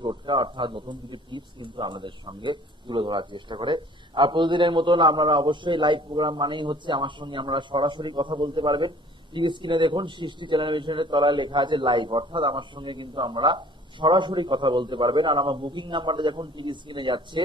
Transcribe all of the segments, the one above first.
টোটকা অর্থাৎ নতুন কিছু টিপস কিন্তু আমাদের সঙ্গে তুলে ধরার চেষ্টা করে। আর প্রতিদিনের মতন আপনারা অবশ্যই লাইভ প্রোগ্রাম মানেই হচ্ছে আমার সঙ্গে আপনারা সরাসরি কথা বলতে পারবেন। টিভি স্ক্রিনে দেখুন, সৃষ্টি টেলিভিশনের তলায় লেখা আছে লাইভ অর্থাৎ আমার সঙ্গে কিন্তু আমরা সরাসরি কথা বলতে পারবেন। আর আমার বুকিং নাম্বারটা যখন টিভি স্ক্রিনে যাচ্ছে,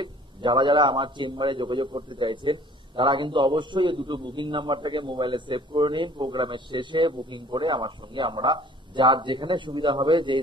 যারা যারা আমার চেম্বারে যোগাযোগ করতে চাইছেন, তারা কিন্তু অবশ্যই এই দুটো বুকিং নাম্বারটাকে মোবাইলে সেভ করে নিন প্রোগ্রামের শেষে বুকিং করে আমার সঙ্গে আমরা, যার যেখানে সুবিধা হবে যে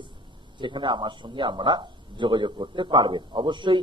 সেখানে আমার সঙ্গে আমরা যোগাযোগ করতে পারবেন অবশ্যই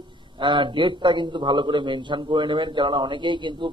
ডেটটা কিন্তু ভালো করে মেনশন করে নেবেন, কেননা অনেকেই কিন্তু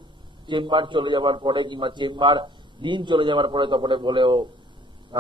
চেম্বার চলে যাওয়ার পরে কিংবা চেম্বার দিন চলে যাওয়ার পরে তারপরে বলেও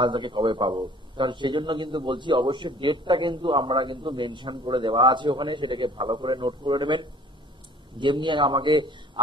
আপনাকে কবে পাবো। কারণ সেই জন্য কিন্তু বলছি, অবশ্যই ডেটটা কিন্তু আমরা কিন্তু মেনশন করে দেওয়া আছে ওখানে, সেটাকে ভালো করে নোট করে নেবেন। যেমনি আমাকে,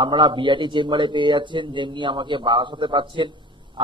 আমরা বিআটি চেম্বারে পেয়ে যাচ্ছেন, যেমনি আমাকে বারাসাতে পাচ্ছেন,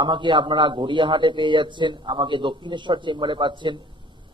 আমাকে আপনারা গড়িয়াহাটে পেয়ে যাচ্ছেন, আমাকে দক্ষিণেশ্বর চেম্বারে পাচ্ছেন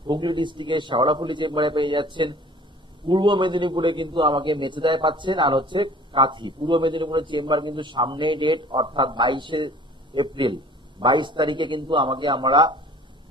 হুগলি ডিস্ট্রিক্টের শেওড়াফুলি চেম্বারে পেয়ে যাচ্ছেন। পূর্ব মেদিনীপুরে কিন্তু আমাকে মেচেদায় পাচ্ছেন আর হচ্ছে কাথি। পূর্ব মেদিনীপুরের চেম্বার কিন্তু সামনে ডেট অর্থাৎ বাইশে এপ্রিল। বাইশ তারিখে কিন্তু আমাকে আমরা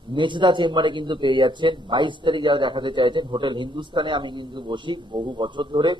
মেচেদা চেম্বারে কিন্তু পেয়ে যাচ্ছেন। বাইশ তারিখ যারা দেখাতে চাইছেন, হোটেল হিন্দুস্তানে আমি কিন্তু বসি বহু বছর ধরে।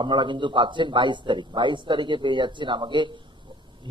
আপনারা কিন্তু পাচ্ছেন বাইশ তারিখ। বাইশ তারিখে পেয়ে যাচ্ছেন আমাকে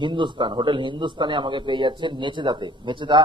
হিন্দুস্তান। হোটেল হিন্দুস্তানে আমাকে পেয়ে যাচ্ছেন মেচেদাতে। মেচেদা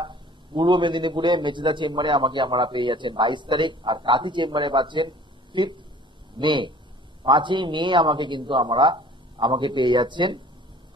পূর্ব মেদিনীপুরে মেচেদা চেম্বারে আমাকে আমরা পেয়ে যাচ্ছেন বাইশ তারিখ আর কাঁথি চেম্বারে পাচ্ছেন ফিফথ মে, পাঁচই মে আমাকে কিন্তু আমরা আমাকে পেয়ে যাচ্ছেন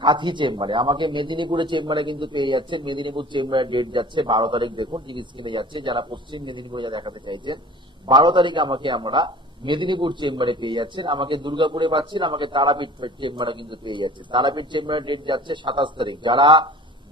কাঁথি চেম্বারে। আমাকে মেদিনীপুরে চেম্বারে কিন্তু পেয়ে যাচ্ছেন। মেদিনীপুর চেম্বারের ডেট যাচ্ছে বারো তারিখ দেখুন টিভি স্ক্রিনে যাচ্ছে। যারা পশ্চিম মেদিনীপুরে দেখাতে চাইছেন, বারো তারিখ আমাকে আমরা মেদিনীপুর চেম্বারে পেয়ে যাচ্ছেন। আমাকে দুর্গাপুরে পাচ্ছেন, আমাকে তারাপীঠ চেম্বারে কিন্তু পেয়ে যাচ্ছে। তারাপীঠ চেম্বারের ডেট যাচ্ছে সাতাশ তারিখ। যারা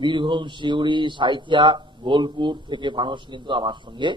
বীরভূম শিউড়ি সাইথিয়া, বোলপুর থেকে মানুষ কিন্তু আমার সঙ্গে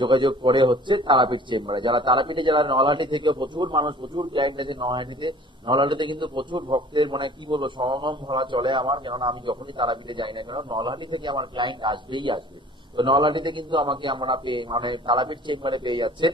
যোগাযোগ করে হচ্ছে তারাপীঠ চেম্বারে। যারা তারাপীঠে, যারা নলহাটি থেকে প্রচুর মানুষ, প্রচুর ক্লায়েন্ট আছে নলহাটিতে নলহাটিতে কিন্তু প্রচুর ভক্তের মানে কি বলব, সমাগম ভরা চলে আমার। কেননা আমি যখনই তারাপীঠে যাই না কেন, নলহাটি থেকে আমার ক্লায়েন্ট আসবেই আসবে। তো নলহাটিতে কিন্তু আমাকে আমরা পেয়ে মানে তারাপীঠ চেম্বারে পেয়ে যাচ্ছে।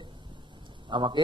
আমাকে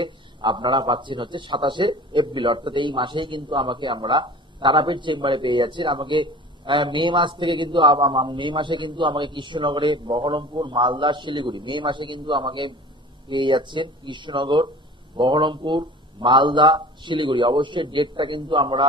আপনারা পাচ্ছেন হচ্ছে সাতাশে এপ্রিল, অর্থাৎ এই মাসেই কিন্তু আমাকে আমরা তারাপীঠ চেম্বারে পেয়ে যাচ্ছেন। আমাকে মে মাস থেকে কিন্তু মে মাসে কিন্তু আমাকে কৃষ্ণনগরে বহরমপুর, মালদা, শিলিগুড়ি, মে মাসে কিন্তু আমাকে পেয়ে যাচ্ছেন কৃষ্ণনগর, বহরমপুর, মালদা, শিলিগুড়ি। অবশ্যই ডেটটা কিন্তু আমরা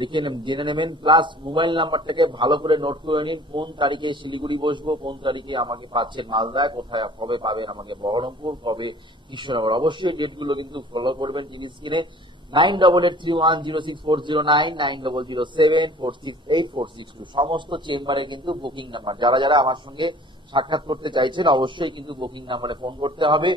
লিখে জেনে নেবেন প্লাস মোবাইল নাম্বারটাকে ভালো করে নোট করে নিন, কোন তারিখে শিলিগুড়ি বসবো, কোন তারিখে আমাকে পাচ্ছেন মালদায়, কোথায়, কবে পাবেন আমাকে বহরমপুর, কবে কৃষ্ণনগর। অবশ্যই ডেটগুলো কিন্তু ফলো করবেন টিভি স্ক্রিনে nine double eight three one zero six four zero nine nine double zero seven four six eight four six two সমস্ত চেম্বারে কিন্তু বুকিং নাম্বার যারা যারা আমার সঙ্গে সাক্ষাৎ করতে চাইছেন অবশ্যই কিন্তু বুকিং নাম্বারে ফোন করতে হবে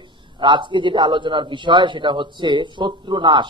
আজকে যেটা আলোচনার বিষয় সেটা হচ্ছে শত্রু নাশ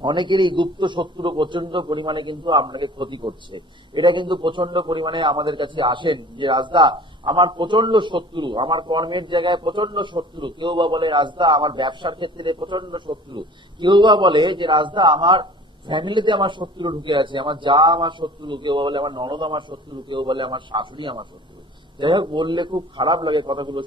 অনেকেরই গুপ্ত শত্রু প্রচণ্ড পরিমাণে কিন্তু আপনাকে ক্ষতি করছে। এটা কিন্তু প্রচণ্ড পরিমাণে আমাদের কাছে আসেন। যে রাজদা, আমার প্রচণ্ড শত্রু, আমার কর্মের জায়গায় প্রচণ্ড শত্রু, কেউ বা বলে, রাজদা, আমার ব্যবসার ক্ষেত্রে প্রচণ্ড শত্রু। কেউ বা বলে যে, রাজদা, আমার ফ্যামিলিতে আমার শত্রু ঢুকে আছে, আমার যা আমার শত্রু, কেউ বলে, আমার ননদ আমার শত্রু, কেউ বলে, আমার শাশুড়ি আমার শত্রু। যাই হোক, বললে খুব খারাপ লাগে কথাগুলো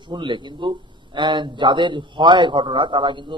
শুনলে, কিন্তু যাদের হয় ঘটনা, তারা কিন্তু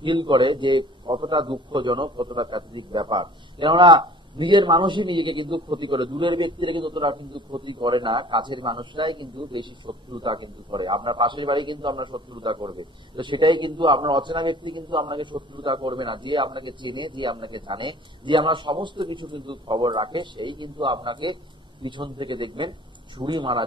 ফিল করে যে কতটা দুঃখজনক, কতটা প্রাকৃতিক ব্যাপার। কেননা, নিজের মানুষই নিজেকে কিন্তু ক্ষতি করে। দূরের ব্যক্তিরা কিন্তু অতটা কিন্তু ক্ষতি করে না। কাছের মানুষরাই কিন্তু বেশি শত্রুতা কিন্তু করে। আপনার পাশের বাড়ি কিন্তু আপনার শত্রুতা করবে। তো সেটাই কিন্তু আপনার অচেনা ব্যক্তি কিন্তু আপনাকে শত্রুতা করবে না। যে আপনাকে চেনে, যে আপনাকে জানে, যে আমরা সমস্ত কিছু কিন্তু খবর রাখে, সেই কিন্তু আপনাকে পিছন থেকে দেখবেন, ছুরি মারার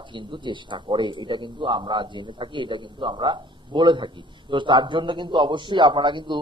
কিন্তু চেষ্টা করে। এটা কিন্তু আমরা জেনে থাকি, এটা কিন্তু আমরা বলে থাকি। তো তার জন্য কিন্তু অবশ্যই আপনারা কিন্তু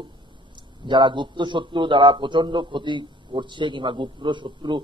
যারা গুপ্ত শত্রু যারা প্রচণ্ড ক্ষতি করছে কিংবা গুপ্ত শত্রু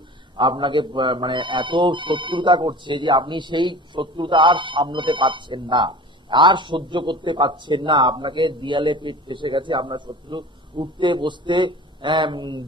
আপনাকে মানে এত শত্রুতা করছে যে আপনি সেই শত্রুতা আর সামলাতে পারছেন না, আর সহ্য করতে পারছেন না। আপনাকে দিয়ালে পেট ফেসে গেছে, আপনার শত্রু উঠতে, বসতে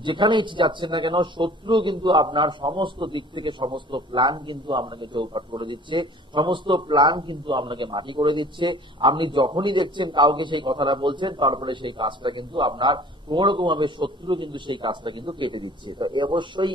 যেখানে ইচ্ছে যাচ্ছেন না কেন, শত্রু কিন্তু আপনার সমস্ত দিক থেকে সমস্ত প্ল্যান কিন্তু আপনাকে চৌপাট করে দিচ্ছে। সমস্ত প্ল্যান কিন্তু আপনাকে মাটি করে দিচ্ছে। আপনি যখনই দেখছেন কাউকে সেই কথাটা বলছেন, তারপরে সেই কাজটা কিন্তু আপনার কোন রকম ভাবে শত্রু কিন্তু সেই কাজটা কিন্তু কেটে দিচ্ছে। তো অবশ্যই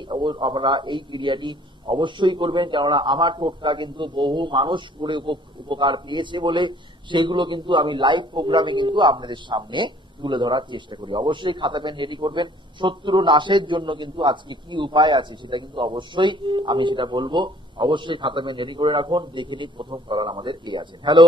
আমরা এই ক্রিয়াটি অবশ্যই করবেন, কেননা আমার টোটকা কিন্তু বহু মানুষ করে উপকার পেয়েছে বলে, সেগুলো কিন্তু আমি লাইভ প্রোগ্রামে কিন্তু আপনাদের সামনে তুলে ধরার চেষ্টা করি। অবশ্যই খাতা পেন রেডি করবেন। শত্রু নাশের জন্য কিন্তু আজকে কি উপায় আছে সেটা কিন্তু অবশ্যই আমি সেটা বলব। অবশ্যই খাতা পেন রেডি করে রাখুন। দেখে নিই প্রথম করার আমাদের কে আছে। হ্যালো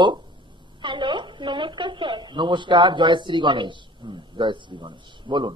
হ্যালো নমস্কার স্যার নমস্কার জয়শ্রী গণেশ। হুম জয়শ্রী গণেশ। বলুন।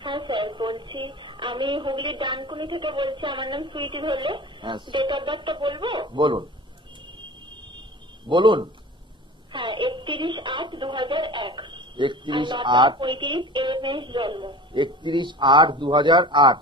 হ্যাঁ স্যার বলছি আমি হুগলির ডানকুনি থেকে বলছি আমার নাম সুইটি ধরলে। হ্যাঁ ডেট অফ বার্থটা বলব? বলুন। বলুন হ্যাঁ একত্রিশ আট দু হাজার এক একত্রিশ আট একত্রিশ আট দু হাজার আট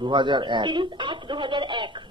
দু হাজার এক।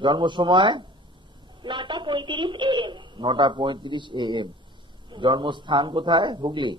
জন্ম সময়? নটা পঁয়ত্রিশ এ এম জন্মস্থান কোথায়? হুগলি।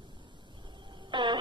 হ্যাঁ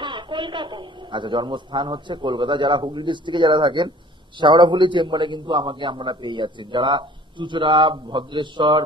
আচ্ছা জন্মস্থান হচ্ছে কলকাতা। যারা হুগলি ডিস্ট্রিক্টে যারা থাকেন শেওড়াফুলি চেম্বারে কিন্তু আমাকে আপনারা পেয়ে যাচ্ছেন। যারা চুচুড়া ভদ্রেশ্বর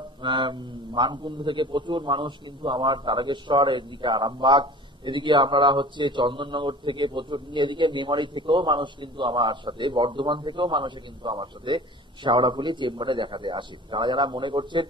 মানকুণ্ড থেকে প্রচুর মানুষ কিন্তু আমার তারকেশ্বর এদিকে আরামবাগ, এদিকে আপনারা হচ্ছে চন্দননগর থেকে প্রচুর এদিকে মেমারি থেকেও মানুষ কিন্তু আমার সাথে, বর্ধমান থেকেও মানুষে কিন্তু আমার সাথে শেওড়াফুলি চেম্বারে দেখাতে আসে। তারা যারা মনে করছেন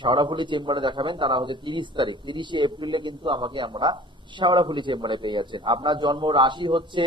শাওড়াফুলি চেম্বারে দেখাবেন, তারা হচ্ছে তিরিশ তারিখ, তিরিশে এপ্রিলে কিন্তু আমাকে আমরা শেওড়াফুলি চেম্বারে পেয়ে যাচ্ছেন। আপনার জন্ম রাশি হচ্ছে,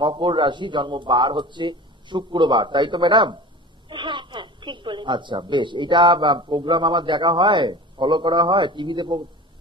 মকর রাশি, জন্ম বার হচ্ছে শুক্রবার, তাই তো ম্যাডাম? হ্যাঁ হ্যাঁ। ঠিক আচ্ছা বেশ। এটা প্রোগ্রাম আমার দেখা হয় ফলো করা হয় টিভিতে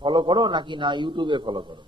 ফলো করো নাকি না ইউটিউবে ফলো করো?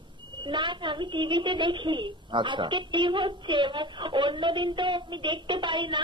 না আমি টিভিতে দেখি। আচ্ছা। আজকে টিম হচ্ছে? অন্যদিন তো আমি দেখতে পাই না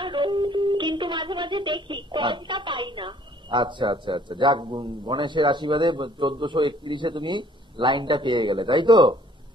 কিন্তু মাঝে মাঝে দেখি কলটা পাই না। আচ্ছা আচ্ছা আচ্ছা। যাক গণেশের আশীর্বাদে চোদ্দশো একত্রিশে তুমি লাইনটা পেয়ে গেলে তাই তো?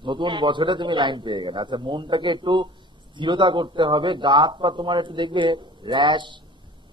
নতুন হ্যাঁ। বছরে তুমি লাইন পেয়ে গেলে। আচ্ছা মনটাকে একটু স্থিরতা করতে হবে। হাত পা তোমার একটু দেখবে র্যাশ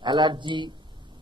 অ্যালার্জি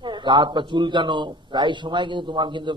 হ্যাঁ। গা হাত চুলকানো প্রায় সময় কিন্তু তোমার কিন্তু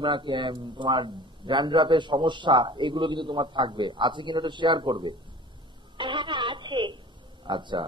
তোমার ড্যান্ড্রাফের সমস্যা এগুলো কিন্তু তোমার থাকবে। আছে কিনা একটু শেয়ার করবে? হ্যাঁ হ্যাঁ, আচ্ছা।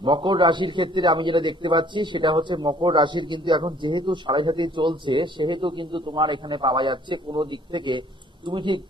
মকর রাশির ক্ষেত্রে আমি যেটা দেখতে পাচ্ছি সেটা হচ্ছে মকর রাশির কিন্তু এখন যেহেতু সাড়ে সাথে চলছে সেহেতু কিন্তু তোমার এখানে পাওয়া যাচ্ছে কোনো দিক থেকে তুমি ঠিক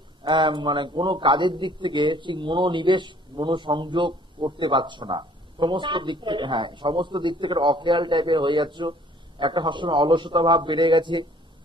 মানে কোনো কাজের দিক থেকে ঠিক মনোনিবেশ মনোসংযোগ করতে পারছ না। সমস্ত দিক থেকে হ্যাঁ সমস্ত দিক থেকে অকেয়াল টাইপের হয়ে যাচ্ছ। একটা সবসময় অলসতা ভাব বেড়ে গেছে।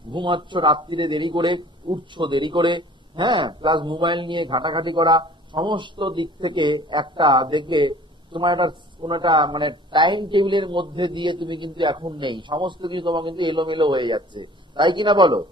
ঘুমাচ্ছ রাত্রিরে দেরি করে, উঠছো দেরি করে হ্যাঁ প্লাস মোবাইল নিয়ে ঘাটাঘাটি করা, সমস্ত দিক থেকে একটা দেখবে তোমার একটা, কোন একটা মানে টাইম টেবিলের মধ্যে দিয়ে তুমি কিন্তু এখন নেই। সমস্ত কিছু তোমার কিন্তু এলোমেলো হয়ে যাচ্ছে। তাই কিনা বলো?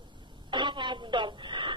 হ্যাঁ একদম।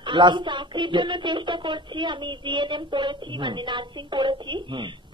আমি চাকরির জন্য চেষ্টা করছি আমি জিএনএম পড়েছি মানে নার্সিং পড়েছি।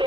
তো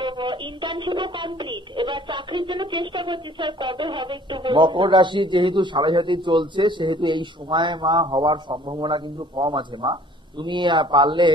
ইন্টার্নশিপও কমপ্লিট এবার চাকরির জন্য চেষ্টা করছি স্যার কবে হবে একটু মকর রাশি যেহেতু সাড়ে সাথে চলছে সেহেতু এই সময়ে মা হওয়ার সম্ভাবনা কিন্তু কম আছে মা। তুমি পারলে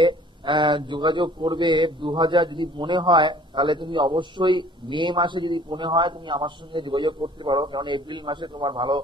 যোগাযোগ করবে দু হাজার যদি মনে হয় তাহলে তুমি অবশ্যই মে মাসে যদি মনে হয় তুমি আমার সঙ্গে যোগাযোগ করতে পারো। কারণ এপ্রিল মাসে তোমার ভালো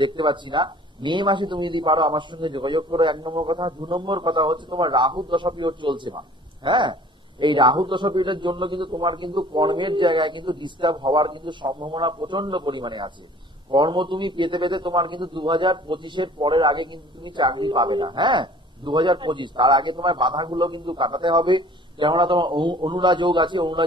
দেখতে পাচ্ছি না। মে মাসে তুমি যদি পারো আমার সঙ্গে যোগাযোগ করো, এক নম্বর কথা। দু নম্বর কথা হচ্ছে তোমার রাহু দশা পিরিয়ড চলছে মা। হ্যাঁ? এই রাহু দশা পিরিয়ডের জন্য কিন্তু তোমার কিন্তু কর্মের জায়গায় কিন্তু ডিস্টার্ব হওয়ার কিন্তু সম্ভাবনা প্রচণ্ড পরিমাণে আছে। কর্ম তুমি পেতে পেতে তোমার কিন্তু দু হাজার পঁচিশের পরের আগে কিন্তু তুমি চাকরি পাবে না। হ্যাঁ? দু হাজার পঁচিশ। তার আগে তোমার বাধাগুলো কিন্তু কাটাতে হবে। কেননা তোমার অনু- অনুরা যোগ আছে। অনুরা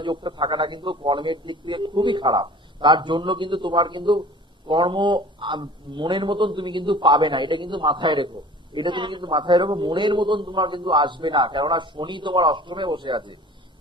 যোগটা থাকাটা কিন্তু কর্মের দিক থেকে খুবই খারাপ। তার জন্য কিন্তু তোমার কিন্তু কর্ম মনের মতন তুমি কিন্তু পাবে না এটা কিন্তু মাথায় রেখো। এটা তুমি কিন্তু মাথায় রেখো মনের মতন তোমার কিন্তু আসবে না কেননা শনি তোমার অষ্টমে বসে আছে।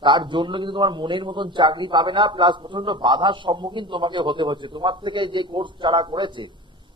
তার জন্য কিন্তু তোমার মনের মতন চাকরি পাবে না প্লাস প্রচণ্ড বাধার সম্মুখীন তোমাকে হতে হচ্ছে। তোমার থেকে যে কোর্স যারা করেছে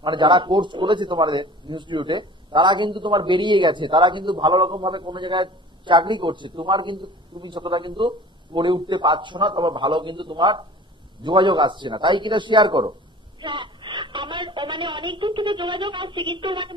মানে যারা কোর্স করেছে তোমাদের ইনস্টিটিউটে তারা কিন্তু তোমার বেরিয়ে গেছে তারা কিন্তু ভালো রকম ভাবে কোনো জায়গায় চাকরি করছে। তোমার কিন্তু তুমি যতটা কিন্তু করে উঠতে পারছ না তবে ভালো কিন্তু তোমার যোগাযোগ আসছে না। তাই কিনা শেয়ার করো? হ্যাঁ, মানে যোগাযোগ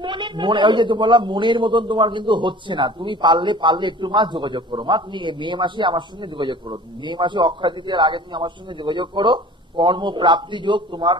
মানে মনে মনে মনের মতন তোমার কিন্তু হচ্ছে না। তুমি পারলে পারলে একটু মাস যোগাযোগ করো। মা, তুমি মে মাসে আমার সঙ্গে যোগাযোগ করো। মে মাসে অক্ষয় আগে তুমি আমার সঙ্গে যোগাযোগ করো। কর্মপ্রাপ্তি যোগ তোমার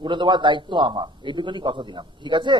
করে দেওয়ার দায়িত্ব আমার। এইটুকুনি কথা দিলাম। ঠিক আছে?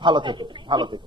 ভালো থেকো ভালো থেকো।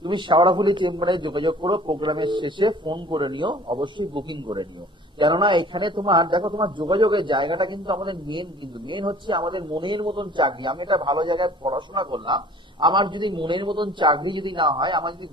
তুমি শেওড়াফুলি চেম্বারে যোগাযোগ করো। প্রোগ্রামের শেষে ফোন করে নিও। অবশ্যই বুকিং করে নিও। কেননা এখানে তোমার, দেখো তোমার যোগাযোগের জায়গাটা কিন্তু আমাদের মেন কিন্তু মেন হচ্ছে আমাদের মনের মতন চাকরি। আমি একটা ভালো জায়গায় পড়াশোনা করলাম, আমার যদি মনের মতন চাকরি যদি না হয়, আমার যদি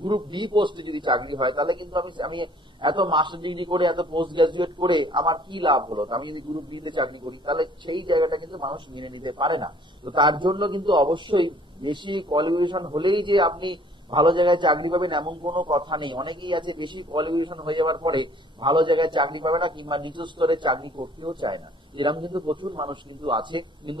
গ্রুপ বি পোস্টে যদি চাকরি হয়, তাহলে কিন্তু আমি আমি এত মাস্টার ডিগ্রি করে, এত পোস্ট গ্রাজুয়েট করে আমার কি লাভ হলো? আমি যদি গ্রুপ বি তে চাকরি করি, তাহলে সেই জায়গাটা কিন্তু মানুষ মেনে নিতে পারে না। তো তার জন্য কিন্তু অবশ্যই বেশি কোয়ালিফিকেশন হলেই যে আপনি ভালো জায়গায় চাকরি পাবেন এমন কোনো কথা নেই। অনেকেই আছে বেশি কোয়ালিফিকেশন হয়ে যাওয়ার পরে ভালো জায়গায় চাকরি পাবে না কিংবা নিচু স্তরে চাকরি করতেও চায় না। এরকম কিন্তু প্রচুর মানুষ কিন্তু আছে, কিন্তু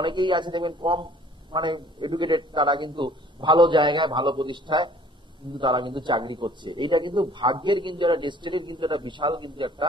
অনেকেই আছে দেখবেন কম মানে এডুকেটেড তারা কিন্তু ভালো জায়গায়, ভালো প্রতিষ্ঠায় কিন্তু তারা কিন্তু চাকরি করছে। এটা কিন্তু ভাগ্যের কিন্তু একটা ডেস্টিনির কিন্তু একটা বিশাল কিন্তু একটা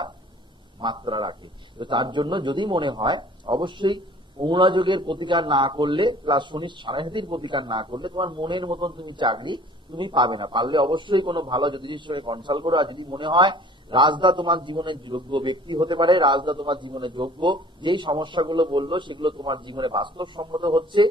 মাত্রা রাখে। তো তার জন্য যদি মনে হয়, অবশ্যই অমরাযোগের প্রতিকার না করলে প্লাস শনির সাড়াহাতির প্রতিকার না করলে তোমার মনের মতন তুমি চাকরি তুমি পাবে না। পারলে অবশ্যই কোনো ভালো জ্যোতিষীর সঙ্গে কনসাল্ট করো। আর যদি মনে হয় রাজদা তোমার জীবনে যোগ্য ব্যক্তি হতে পারে, রাজদা তোমার জীবনে যোগ্য, যেই সমস্যাগুলো বলল সেগুলো তোমার জীবনে বাস্তবসম্মত হচ্ছে।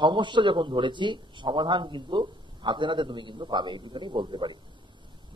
সমস্যা যখন ধরেছি, সমাধান কিন্তু হাতে নাতে তুমি কিন্তু পাবে এইটুখানি বলতে পারি।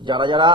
যারা যারা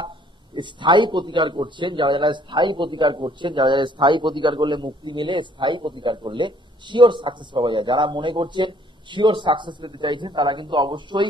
স্থায়ী প্রতিকার করছেন, যারা যারা স্থায়ী প্রতিকার করছেন, যারা যারা স্থায়ী প্রতিকার করলে মুক্তি মেলে, স্থায়ী প্রতিকার করলে শিওর সাকসেস পাওয়া যায়। যারা মনে করছেন শিওর সাকসেস পেতে চাইছেন, তারা কিন্তু অবশ্যই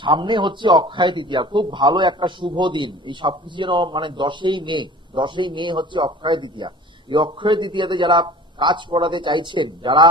সামনে হচ্ছে অক্ষয় তৃতীয়া। খুব ভালো একটা শুভ দিন। এই সবকিছু যেন মানে দশই মে দশই মে হচ্ছে অক্ষয় তৃতীয়া। এই অক্ষয় তৃতীয়াতে যারা কাজ করাতে চাইছেন, যারা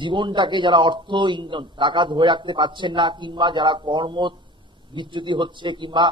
জীবনটাকে, যারা অর্থ টাকা ধরে রাখতে পারছেন না, কিংবা যারা কর্ম বিচ্যুতি হচ্ছে, কিংবা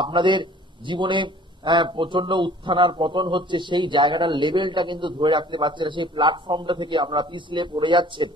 আপনাদের জীবনে প্রচণ্ড উত্থান আর পতন হচ্ছে, সেই জায়গাটার লেভেলটা কিন্তু ধরে রাখতে পারছে না, সেই প্ল্যাটফর্মটা থেকে আপনারা পিছলে পড়ে যাচ্ছেন।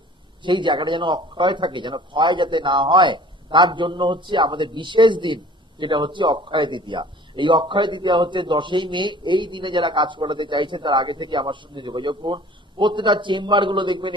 সেই জায়গাটা যেন অক্ষয় থাকে, যেন ক্ষয় যাতে না হয় তার জন্য হচ্ছে আমাদের বিশেষ দিন, যেটা হচ্ছে অক্ষয় তৃতীয়া। এই অক্ষয় তৃতীয়া হচ্ছে দশই মে, এই দিনে যারা কাজ করাতে চাইছেন, তার আগে থেকে আমার সঙ্গে যোগাযোগ করুন। প্রত্যেকটা চেম্বারগুলো দেখবেন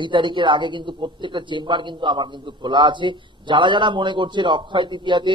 এই তারিখের আগে কিন্তু প্রত্যেকটা চেম্বার কিন্তু আমার কিন্তু খোলা আছে। যারা যারা মনে করছেন অক্ষয় তৃতীয়াতে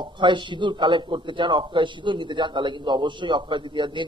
অক্ষয় সিঁদুর কালেক্ট করতে চান, অক্ষয় সিঁদুর নিতে চান, তাহলে কিন্তু অবশ্যই অক্ষয় তৃতীয়ার দিন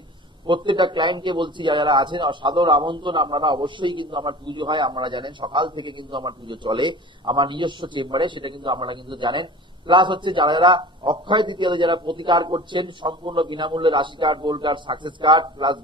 প্রত্যেকটা ক্লায়েন্টকে বলছি, যারা আছেন সাদর আমন্ত্রণ আপনারা অবশ্যই কিন্তু আমার পুজো হয়, আপনারা জানেন, সকাল থেকে কিন্তু আমার পুজো চলে, আমার নিজস্ব চেম্বারে সেটা কিন্তু আপনারা কিন্তু জানেন। প্লাস হচ্ছে যারা যারা অক্ষয় তৃতীয়াতে যারা প্রতিকার করছেন, সম্পূর্ণ বিনামূল্যে রাশি card gold card success card plus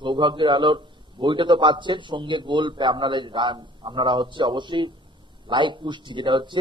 সৌভাগ্যের আলোর বইটা তো পাচ্ছেন, সঙ্গে গোল আপনাদের, আপনারা হচ্ছে অবশ্যই লাইভ পুষ্টি, যেটা হচ্ছে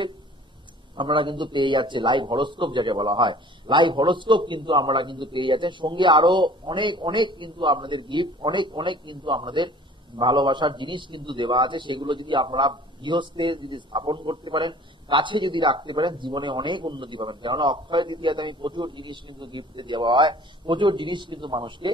আমরা কিন্তু পেয়ে যাচ্ছে লাইভ হরস্কোপ যাকে বলা হয়। লাইভ হরস্কোপ কিন্তু আমরা কিন্তু পেয়ে যাচ্ছেন সঙ্গে আরও অনেক অনেক কিন্তু আপনাদের গিফট অনেক অনেক কিন্তু আপনাদের ভালোবাসার জিনিস কিন্তু দেওয়া আছে। সেগুলো যদি আপনারা গৃহস্থে যদি স্থাপন করতে পারেন, কাছে যদি রাখতে পারেন, জীবনে অনেক উন্নতি পাবেন। কেননা অক্ষয় তৃতীয়াতে আমি প্রচুর জিনিস কিন্তু গিফটে দেওয়া হয়। প্রচুর জিনিস কিন্তু মানুষকে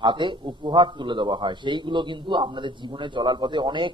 হাতে উপহার তুলে দেওয়া হয়। সেইগুলো কিন্তু আপনাদের জীবনে চলার পথে অনেক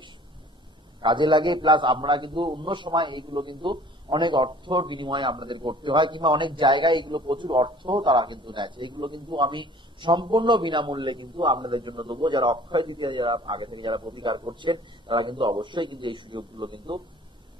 কাজে লাগে। প্লাস আমরা কিন্তু অন্য সময় এইগুলো কিন্তু অনেক অর্থ বিনিময়ে আপনাদের করতে হয়, কিংবা অনেক জায়গায় এগুলো প্রচুর অর্থ তারা কিন্তু নেয়। এগুলো কিন্তু আমি সম্পূর্ণ বিনামূল্যে কিন্তু আপনাদের জন্য দেবো। যারা অক্ষয় তৃতীয়া, যারা আগে থেকে যারা প্রতিকার করছেন, তারা কিন্তু অবশ্যই কিন্তু এই সুযোগগুলো কিন্তু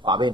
পাবেন।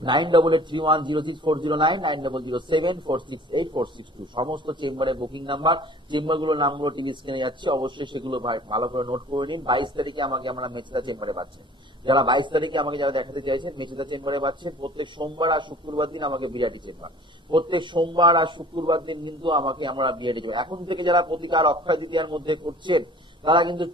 Nine double eight three one zero six four zero nine nine double zero seven four six eight four six two সমস্ত চেম্বারের বুকিং নাম্বার চেম্বারগুলোর নামগুলো টিভি স্ক্রিনে যাচ্ছে। অবশ্যই সেগুলো ভালো করে নোট করে নিন। বাইশ তারিখে আমাকে আমরা মেচেদা চেম্বারে পাচ্ছেন। যারা বাইশ তারিখে আমাকে যারা দেখাতে চাইছেন, মেচেদা চেম্বারে পাচ্ছেন। প্রত্যেক সোমবার আর শুক্রবার দিন আমাকে বিরাটি চেম্বার প্রত্যেক সোমবার আর শুক্রবার দিন কিন্তু আমাকে আমরা বিরাটি চেম্বার এখন থেকে যারা প্রতিকার অক্ষয় তৃতীয়ার মধ্যে করছেন, তারা কিন্তু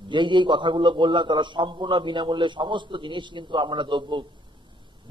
যেই যেই কথাগুলো বললাম, তারা সম্পূর্ণ বিনামূল্যে সমস্ত জিনিস কিন্তু আমরা দ্রব্য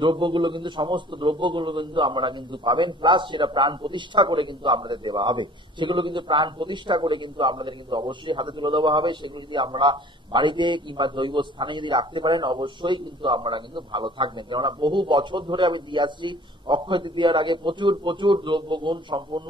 দ্রব্যগুলো কিন্তু, সমস্ত দ্রব্যগুলো কিন্তু আমরা কিন্তু পাবেন প্লাস সেটা প্রাণ প্রতিষ্ঠা করে কিন্তু আপনাদের দেওয়া হবে। সেগুলো কিন্তু প্রাণ প্রতিষ্ঠা করে কিন্তু আপনাদের কিন্তু অবশ্যই হাতে তুলে দেওয়া হবে। সেগুলো যদি আমরা বাড়িতে কিংবা জৈব স্থানে যদি রাখতে পারেন, অবশ্যই কিন্তু আমরা কিন্তু ভালো থাকবেন। কেননা বহু বছর ধরে আমি দিয়ে আসছি, অক্ষয় তৃতীয়ার আগে প্রচুর প্রচুর দ্রব্যগুণ সম্পূর্ণ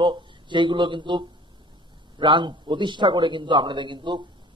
সেইগুলো কিন্তু প্রাণ প্রতিষ্ঠা করে কিন্তু আপনাদের কিন্তু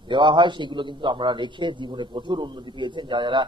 দেওয়া হয়। সেগুলো কিন্তু আমরা রেখে জীবনে প্রচুর উন্নতি পেয়েছেন। যারা যারা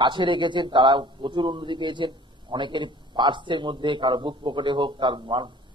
কাছে রেখেছেন, তারা প্রচুর উন্নতি পেয়েছেন। অনেকের পার্সের মধ্যে, কারও বুক পকেটে হোক, তার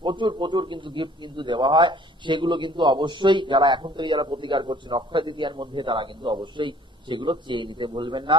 প্রচুর প্রচুর কিন্তু গিফট কিন্তু দেওয়া হয়। সেগুলো কিন্তু অবশ্যই যারা এখন থেকে যারা প্রতিকার করছেন অক্ষয় তৃতীয়ার মধ্যে তারা কিন্তু অবশ্যই সেগুলো চেয়ে নিতে ভুলবেন না।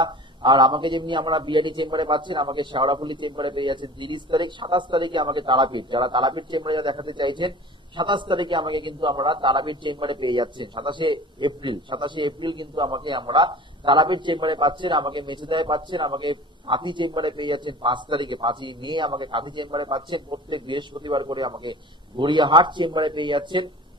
আর আমাকে যেমনি আমরা বিআইডি চেম্বারে পাচ্ছেন, আমাকে শেওড়াপল্লী চেম্বারে পেয়ে যাচ্ছেন তিরিশ তারিখ, সাতাশ তারিখে আমাকে তারাপীঠ, যারা তারাপীঠ চেম্বারে দেখাতে চাইছেন, সাতাশ তারিখে আমাকে কিন্তু আমরা তারাপীঠ চেম্বারে পেয়ে যাচ্ছেন। সাতাশে এপ্রিল সাতাশে এপ্রিল কিন্তু আমাকে আমরা তারাপীঠ চেম্বারে পাচ্ছেন, আমাকে মেচেদায় পাচ্ছেন, আমাকে কাঁথি চেম্বারে পেয়ে যাচ্ছেন, পাঁচ তারিখে, পাঁচই মে আমাকে কাঁথি চেম্বারে পাচ্ছেন, প্রত্যেক বৃহস্পতিবার করে আমাকে গড়িয়াহাট চেম্বারে পেয়ে যাচ্ছেন।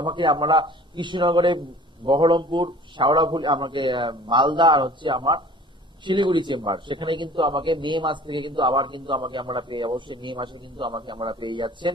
আমাকে আমরা কৃষ্ণনগরে বহরমপুর, শাওড়াফুল, আমাকে মালদা আর হচ্ছে আমার শিলিগুড়ি চেম্বার। সেখানে কিন্তু আমাকে মে মাস থেকে কিন্তু আবার কিন্তু আমাকে আমরা পেয়ে, অবশ্যই মে মাসে কিন্তু আমাকে আমরা পেয়ে যাচ্ছেন।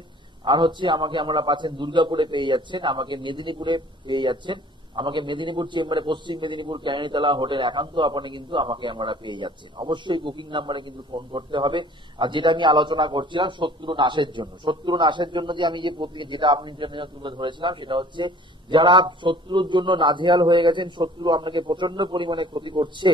আর হচ্ছে আমাকে আমরা পাচ্ছেন দুর্গাপুরে পেয়ে যাচ্ছেন, আমাকে মেদিনীপুরে পেয়ে যাচ্ছেন। আমাকে মেদিনীপুর চেম্বারে, পশ্চিম মেদিনীপুর ক্যানিতলা হোটেল একান্ত আপনি কিন্তু আমাকে আমরা পেয়ে যাচ্ছেন। অবশ্যই বুকিং নাম্বারে কিন্তু ফোন করতে হবে। আর যেটা আমি আলোচনা করছিলাম শত্রু নাশের জন্য। শত্রু নাশের জন্য যে আমি যে যেটা আপনি তুলে ধরেছিলাম, সেটা হচ্ছে যারা শত্রুর জন্য নাজেহাল হয়ে গেছেন, শত্রু আপনাকে প্রচণ্ড পরিমাণে ক্ষতি করছে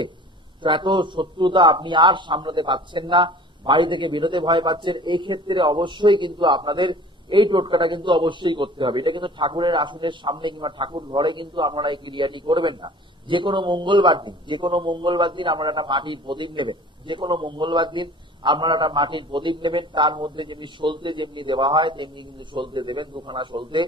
এত শত্রুতা আপনি আর সামলাতে পারছেন না, বাড়ি থেকে বেরোতে ভয় পাচ্ছেন। এই ক্ষেত্রে অবশ্যই কিন্তু আপনাদের এই টোটকাটা কিন্তু অবশ্যই করতে হবে। এটা কিন্তু ঠাকুরের আসনের সামনে কিংবা ঠাকুর ঘরে কিন্তু আপনারা এই ক্রিয়াটি করবেন না। যে কোনো মঙ্গলবার দিন, যে কোনো মঙ্গলবার দিন আমরা একটা মাটির প্রদীপ নেবেন। যে কোনো মঙ্গলবার দিন আপনারা একটা মাটির প্রদীপ নেবেন। তার মধ্যে যেমনি সলতে যেমনি দেওয়া হয়, তেমনি কিন্তু সলতে দেবেন, দুখানা সলতে।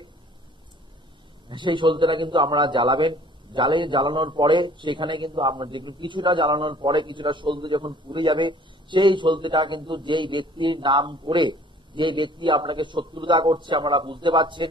সেই সলতেটা কিন্তু আমরা জ্বালাবেন। জ্বালে জ্বালানোর পরে সেখানে কিন্তু আমরা দেখবেন কিছুটা জ্বালানোর পরে কিছুটা সলতে যখন পুড়ে যাবে, সেই সলতেটা কিন্তু যেই ব্যক্তির নাম করে যে ব্যক্তি আপনাকে শত্রুতা করছে আমরা বুঝতে পারছেন,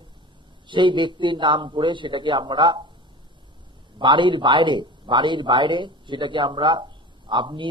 সেই ব্যক্তির নাম করে সেটাকে আমরা বাড়ির বাইরে বাড়ির বাইরে সেটাকে আমরা আপনি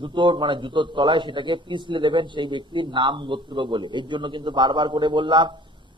জুতোর মানে জুতোর তলায় সেটাকে পিছলে দেবেন সেই ব্যক্তির নাম গোত্র বলে। এর জন্য কিন্তু বারবার করে বললাম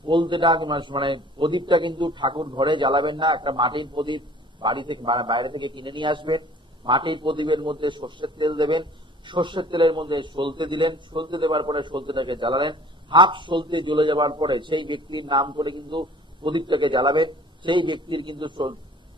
বলতেটা মানে প্রদীপটা কিন্তু ঠাকুর ঘরে জ্বালাবেন না, একটা মাটির প্রদীপ বাড়ি থেকে বাইরে থেকে কিনে নিয়ে আসবেন। মাটির প্রদীপের মধ্যে সর্ষের তেল দেবেন। সর্ষের তেলের মধ্যে সলতে দিলেন। সলতে দেওয়ার পরে সলতেটাকে জ্বালালেন। হাফ সলতে জ্বলে যাওয়ার পরে সেই ব্যক্তির নাম করে কিন্তু প্রদীপটাকে জ্বালাবেন সেই ব্যক্তির কিন্তু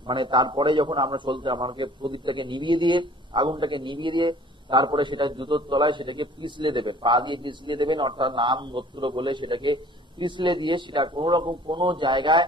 মানে তারপরে যখন আমরা চলতে আমাকে প্রদীপটাকে নিভিয়ে দিয়ে, আগুনটাকে নিভিয়ে দিয়ে, তারপরে সেটা জুতোর তলায় সেটাকে পিছলে দেবেন পা দিয়ে পিছলে দেবেন, অর্থাৎ নাম, গোত্র বলে সেটাকে পিছলে দিয়ে সেটা কোন রকম কোন জায়গায়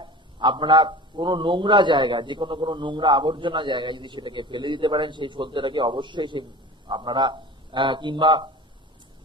আপনারা কোনো নোংরা জায়গা যে কোনো কোনো নোংরা আবর্জনা জায়গায় যদি সেটাকে ফেলে দিতে পারেন, সেই সত্যটাকে অবশ্যই সেই আপনারা কিংবা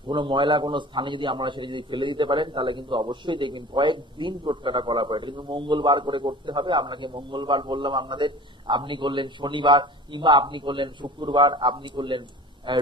কোনো ময়লা, কোনো স্থানে যদি আমরা সেটা যদি ফেলে দিতে পারেন, তাহলে কিন্তু অবশ্যই দেখবেন কয়েকদিন টোটকাটা পর এটা কিন্তু মঙ্গলবার করে করতে হবে। আপনাকে মঙ্গলবার বললাম আপনাদের, আপনি করলেন শনিবার কিংবা আপনি করলেন শুক্রবার, আপনি করলেন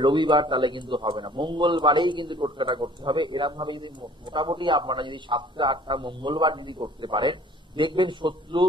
রবিবার, তাহলে কিন্তু হবে না। মঙ্গলবারেই কিন্তু টোটকাটা করতে হবে। এরকম ভাবে যদি মোটামুটি আপনারা যদি সাতটা আটটা মঙ্গলবার যদি করতে পারেন, দেখবেন শত্রু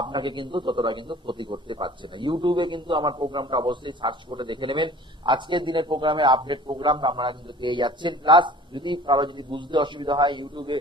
আপনাকে কিন্তু ততটা কিন্তু ক্ষতি করতে পারছে না। ইউটিউবে কিন্তু আমার প্রোগ্রামটা অবশ্যই সার্চ করে দেখে নেবেন। আজকের দিনের প্রোগ্রামে আপডেট প্রোগ্রাম আপনারা কিন্তু পেয়ে যাচ্ছেন। প্লাস যদি কারও যদি বুঝতে অসুবিধা হয় ইউটিউবে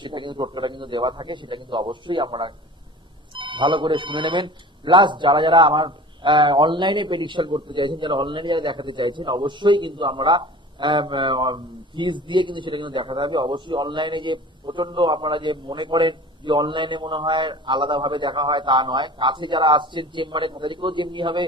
সেটা কিন্তু টোটকাটা কিন্তু দেওয়া থাকে, সেটা কিন্তু অবশ্যই আপনারা ভালো করে শুনে নেবেন। প্লাস যারা যারা আমার অনলাইনে প্রেডিকশন করতে চাইছেন, যারা অনলাইনে যারা দেখাতে চাইছেন, অবশ্যই কিন্তু আমরা ফিস দিয়ে কিন্তু সেটা কিন্তু দেখাতে হবে অবশ্যই অনলাইনে যে প্রচণ্ড আপনারা যে মনে করেন যে অনলাইনে মনে হয় আলাদাভাবে দেখা হয়, তা নয়। কাছে যারা আসছেন চেম্বারে তাদেরকেও যেমনি হবে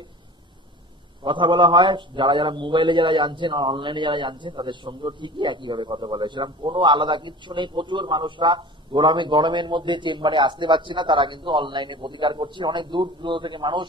কথা বলা হয়, যারা যারা মোবাইলে যারা জানছেন অনলাইনে যারা জানছেন, তাদের সঙ্গেও ঠিকই একইভাবে কথা বলা হয়। সেরকম কোনো আলাদা কিচ্ছু নেই। প্রচুর মানুষরা গরমে, গরমের মধ্যে চেম্বারে আসতে পারছে না। তারা কিন্তু অনলাইনে প্রতিকার করছে। অনেক দূর দূর থেকে মানুষ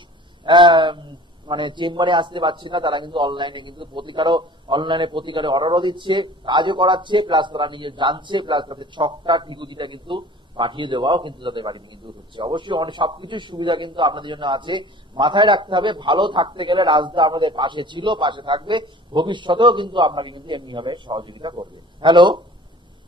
মানে চেম্বারে আসতে পারছে না তারা কিন্তু অনলাইনে কিন্তু প্রতিকারও অনলাইনে প্রতিকারে অর্ডারও দিচ্ছে কাজও করাচ্ছে প্লাস তারা নিজে জানছে প্লাস তাদের ছকটা টিকুটিটা কিন্তু পাঠিয়ে দেওয়াও কিন্তু তাদের বাড়িতে কিন্তু হচ্ছে। অবশ্যই অনেক সবকিছুর সুবিধা কিন্তু আপনাদের জন্য আছে। মাথায় রাখতে হবে ভালো থাকতে গেলে রাজদা আমাদের পাশে ছিল পাশে থাকবে ভবিষ্যতেও কিন্তু আপনাকে কিন্তু এমনি ভাবে সহযোগিতা করবে। হ্যালো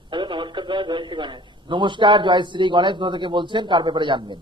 হ্যালো নমস্কার জয় শ্রী গণেশ। নমস্কার জয়শ্রী গণেশ থেকে বলছেন কার ব্যাপারে জানবেন?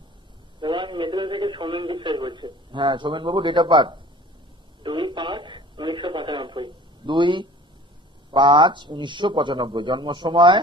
দাদা আমি মেদিনীপুর থেকে সৌমেন বিশ্বাস বলছি। হ্যাঁ সোমেন বাবু ডেট অফ বার্থ দুই পাঁচ উনিশশো পঁচানব্বই। দুই পাঁচ উনিশশো পঁচানব্বই। জন্ম সময়?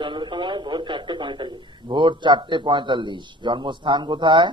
জন্ম সময় ভোর চারটে পঁয়তাল্লিশ। ভোর চারটে পঁয়তাল্লিশ। জন্মস্থান কোথায়?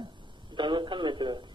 জন্মস্থান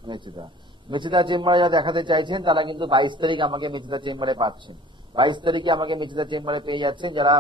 মেচিদা মেচিদা চেম্বারে যারা দেখাতে চাইছেন তারা কিন্তু বাইশ তারিখ আমাকে মেচিদা চেম্বারে পাচ্ছেন। বাইশ তারিখে আমাকে মেচিদা চেম্বারে পেয়ে যাচ্ছেন যারা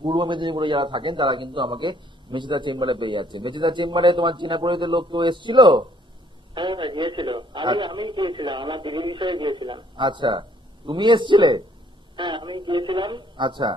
পূর্ব মেদিনীপুরে যারা থাকেন তারা কিন্তু আমাকে মেচিদা চেম্বারে পেয়ে যাচ্ছে মেচিদা চেম্বারে তোমার চীনা পরিচিত লোক কেউ এসেছিল? হ্যাঁ হ্যাঁ গিয়েছিল। আমি আমি গিয়েছিলাম আমার দিদির বিষয়ে গিয়েছিলাম। আচ্ছা তুমি এসছিলে? হ্যাঁ আমি গিয়েছিলাম। আচ্ছা।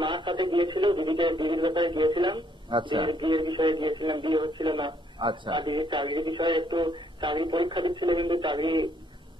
মার সাথে গিয়েছিল দিদিদের দিদির ব্যাপারে গিয়েছিলাম। আচ্ছা। বিয়ের বিষয়ে গিয়েছিলাম বিয়ে হচ্ছিল না। আচ্ছা। দিদির চাকরির বিষয়ে একটু চাকরি পরীক্ষা দিচ্ছিল কিন্তু চাকরি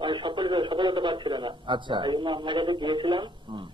মানে সফল সফলতা পাচ্ছিল না। আচ্ছা। তাই জন্য আপনার কাছে গিয়েছিলাম।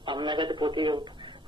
আপনার কাছে প্রতি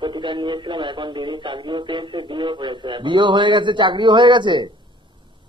প্রতিদান নিয়েছিলাম এখন দিদি চাকরিও পেয়েছে বিয়েও হয়েছে। বিয়ে হয়ে গেছে চাকরিও হয়ে গেছে?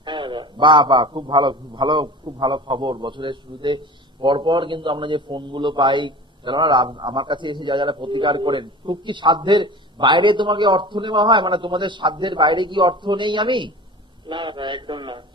হ্যাঁ দাদা বাহ বাহ খুব ভালো ভালো খুব ভালো খবর। বছরের শুরুতে পরপর কিন্তু আমরা যে ফোনগুলো পাই কেননা আমার কাছে এসে যারা যারা প্রতিকার করেন খুব কি সাধ্যের বাইরে তোমাকে অর্থ নেওয়া হয়? মানে তোমাদের সাধ্যের বাইরে কি অর্থ নেই আমি?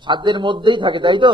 সাধ্যের মধ্যেই থাকে তাই তো?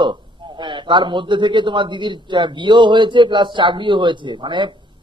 হ্যাঁ তার মধ্যে থেকে তোমার দিদির বিয়েও হয়েছে প্লাস চাকরিও হয়েছে। মানে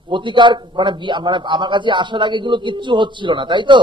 প্রতিকার মানে বি- মানে আমার কাছে আসার আগে এগুলো কিচ্ছু হচ্ছিল না তাই তো?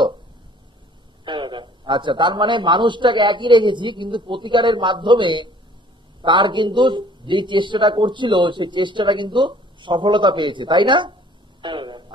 হ্যাঁ দাদা আচ্ছা তার মানে মানুষটাকে একই রেখেছি, কিন্তু প্রতিকারের মাধ্যমে তার কিন্তু যে চেষ্টাটা করছিল সেই চেষ্টাটা কিন্তু সফলতা পেয়েছে, তাই না?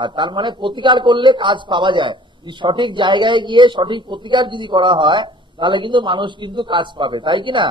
আর তার মানে প্রতিকার করলে কাজ পাওয়া যায়। সঠিক জায়গায় গিয়ে সঠিক প্রতিকার যদি করা হয়, তাহলে কিন্তু মানুষ কিন্তু কাজ পাবে, তাই কি না?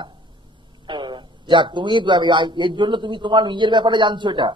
যাক, তুমি, এর জন্য তুমি তোমার নিজের ব্যাপারে জানছো এটা।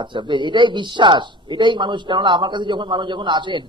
আচ্ছা এটাই বিশ্বাস, এটাই মানুষ, কেননা আমার কাছে যখন, মানুষ যখন আসেন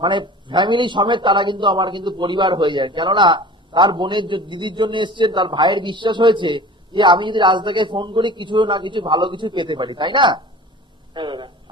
মানে ফ্যামিলি সমেত তারা কিন্তু আমার কিন্তু পরিবার হয়ে যায়। কেননা তার বোনের দিদির জন্য এসছেন, তার ভাইয়ের বিশ্বাস হয়েছে যে আমি যদি রাজদাকে ফোন করি, কিছু না কিছু ভালো কিছু পেতে পারি, তাই না?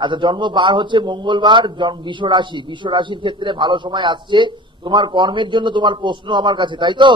আচ্ছা জন্ম বার হচ্ছে মঙ্গলবার বিষ রাশি। বিষ রাশির ক্ষেত্রে ভালো সময় আসছে। তোমার কর্মের জন্য তোমার প্রশ্ন আমার কাছে, তাই তো?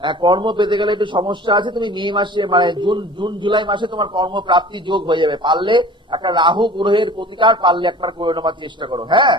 হ্যাঁ কর্ম পেতে গেলে একটু সমস্যা আছে। তুমি মে মাসে মানে জুন জুন, জুলাই মাসে তোমার কর্ম প্রাপ্তি যোগ হয়ে যাবে। পারলে একটা রাহু, গ্রহের প্রতিকার, পারলে একবার করে নেওয়ার চেষ্টা করো হ্যাঁ।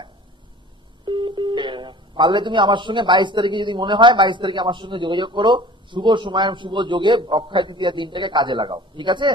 পারলে তুমি আমার সঙ্গে বাইশ তারিখে যদি মনে হয় বাইশ তারিখে আমার সঙ্গে যোগাযোগ করো। শুভ সময় শুভ যোগে অক্ষয় তৃতীয় দিনটাকে কাজে লাগাও। ঠিক আছে?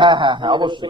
হ্যাঁ, হ্যাঁ, হ্যাঁ, অবশ্যই।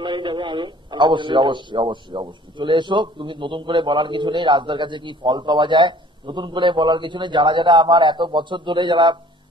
অবশ্যই অবশ্যই অবশ্যই চলে এসো তুমি নতুন করে বলার কিছু নেই। রাজদার কাছে কি ফল পাওয়া যায়? নতুন করে বলার কিছু নেই। যারা যারা আমার এত বছর ধরে যারা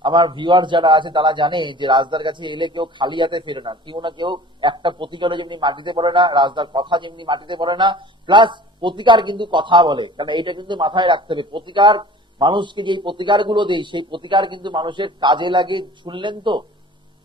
আমার ভিউয়ার যারা আছে তারা জানে যে রাজদার কাছে এলে কেউ খালি হাতে ফেরে না। কেউ না কেউ একটা প্রতিকারে যেমনি মাটিতে পড়ে না রাজদার কথা যেমনি মাটিতে পড়ে না। প্লাস প্রতিকার কিন্তু কথা বলে। কারণ এইটা কিন্তু মাথায় রাখতে হবে। প্রতিকার, মানুষকে যে প্রতিকারগুলো দেয় সেই প্রতিকার কিন্তু মানুষের কাজে লাগে। শুনলেন তো?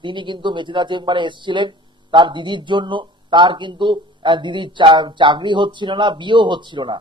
তিনি কিন্তু মেচিদা চেম্বারে এসেছিলেন তার দিদির জন্য। তার কিন্তু দিদির চাকরি হচ্ছিল না, বিয়েও হচ্ছিল না।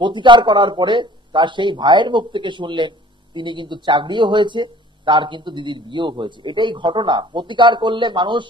প্রতিকার করার পরে তার সেই ভাইয়ের মুখ থেকে শুনলেন, তিনি কিন্তু চাকরিও হয়েছে, তার কিন্তু দিদির বিয়েও হয়েছে। এটাই ঘটনা। প্রতিকার করলে মানুষ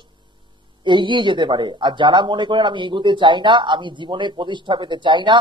এগিয়ে যেতে পারে। আর যারা মনে করেন আমি এগোতে চাই না, আমি জীবনে প্রতিষ্ঠা পেতে চাই না,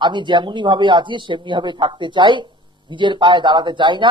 আমি যেমনই ভাবে আছি সেমনি ভাবে থাকতে চাই, নিজের পায়ে দাঁড়াতে চাই না,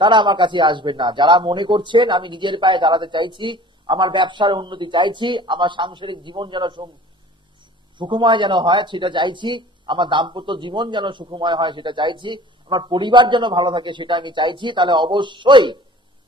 তারা আমার কাছে আসবেন না। যারা মনে করছেন আমি নিজের পায়ে দাঁড়াতে চাইছি, আমার ব্যবসার উন্নতি চাইছি, আমার সাংসারিক জীবন যেন সুখময় যেন হয় সেটা চাইছি, আমার দাম্পত্য জীবন যেন সুখময় হয় সেটা চাইছি, আমার পরিবার যেন ভালো থাকে সেটা আমি চাইছি, তাহলে অবশ্যই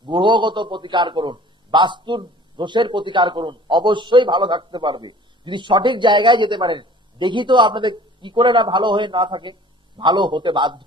গ্রহগত প্রতিকার করুন। বাস্তুর দোষের প্রতিকার করুন। অবশ্যই ভালো থাকতে পারবে। যদি সঠিক জায়গায় যেতে পারেন, দেখি তো আপনাদের কি করে না ভালো হয়ে না থাকে। ভালো হতে বাধ্য।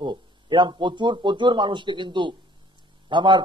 এরকম প্রচুর প্রচুর মানুষকে কিন্তু আমার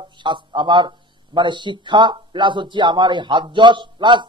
আমার মানে শিক্ষা প্লাস হচ্ছে আমার এই হাত যশ প্লাস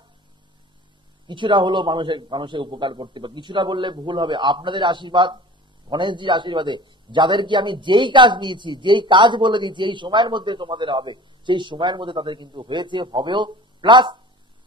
কিছুটা হলো মানুষের মানুষের উপকার করতে পারে। কিছুটা বললে ভুল হবে। আপনাদের আশীর্বাদ, গণেশজির আশীর্বাদে। যাদেরকে আমি যেই কাজ নিয়েছি যেই কাজ বলে দিয়েছি, এই সময়ের মধ্যে তোমাদের হবে। সেই সময়ের মধ্যে তাদের কিন্তু হয়েছে, হবেও। প্লাস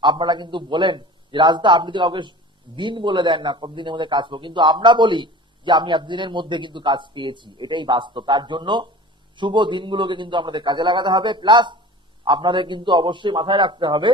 আপনারা কিন্তু বলেন যে রাজদা, আপনি তো কাউকে দিন বলে দেন না কোন দিনের মধ্যে কাজ করব কিন্তু আমরা বলি যে আমি এতদিনের মধ্যে কিন্তু কাজ পেয়েছি, এটাই বাস্তব। তার জন্য শুভ দিনগুলোকে কিন্তু আমাদের কাজে লাগাতে হবে। প্লাস আপনাদের কিন্তু অবশ্যই মাথায় রাখতে হবে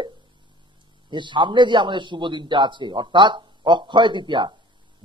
যে সামনে যে আমাদের শুভ দিনটা আছে, অর্থাৎ অক্ষয় তৃতীয়া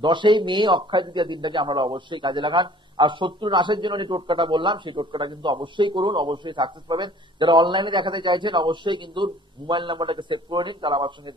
দশই মে, অক্ষয় তৃতীয়া দিনটাকে আমরা অবশ্যই কাজে লাগান। আর শত্রু নাশের জন্য টোটকাটা বললাম, সেই টোটকাটা কিন্তু অবশ্যই করুন, অবশ্যই সাকসেস পাবেন। যারা অনলাইনে দেখাতে চাইছেন, অবশ্যই কিন্তু মোবাইল নাম্বারটাকে সেভ করে নিন, তারা আমার সঙ্গে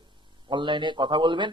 অনলাইনে কথা বলবেন।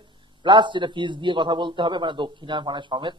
প্লাস সেটা ফিস দিয়ে কথা বলতে হবে মানে দক্ষিণা মানে সমেত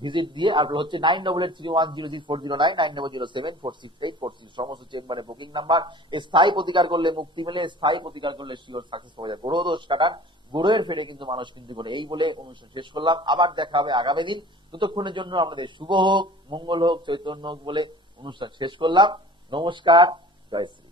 ভিজিট দিয়ে, আর হচ্ছে nine double eight three one zero zero four zero nine nine double zero seven four six eight four six সমস্ত চেম্বারে বুকিং নাম্বার স্থায়ী প্রতিকার করলে মুক্তি মেলে, স্থায়ী প্রতিকার করলে শিওর সাকসেস পাওয়া যায়। গ্রহ দোষ কাটান। গ্রহের ফেরে কিন্তু মানুষ কিন্তু করে এই বলে অনুষ্ঠান শেষ করলাম, আবার দেখা হবে আগামী দিন। ততক্ষণের জন্য আমাদের শুভ হোক, মঙ্গল হোক, চৈতন্য হোক বলে অনুষ্ঠান শেষ করলাম। নমস্কার, জয় শ্রী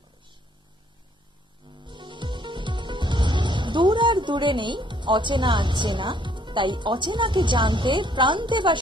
দূর আর দূরে নেই, অচেনা আছেনা তাই অচেনাকে জানতে প্রান্তে বা